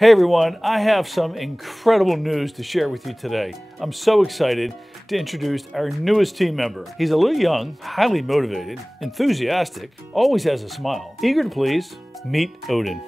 Hey everyone, I have some incredible news to share with you today. I'm so excited to introduce our newest team member. He's a little young, highly motivated, enthusiastic, always has a smile, eager to please. Meet Odin.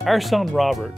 Our son Robert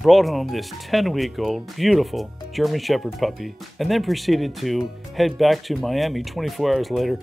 brought home this 10 week old, beautiful German Shepherd puppy and then proceeded to head back to Miami 24 hours later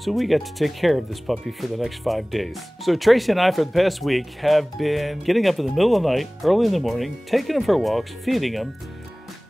so we got to take care of this puppy for the next five days. So Tracy and I, for the past week, have been getting up in the middle of the night, early in the morning, taking him for walks, feeding him.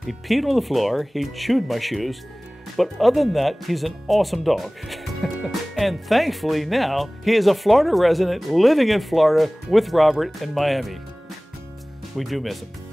He peed on the floor, he chewed my shoes, but other than that, he's an awesome dog. and thankfully now, he is a Florida resident living in Florida with Robert in Miami. We do miss him.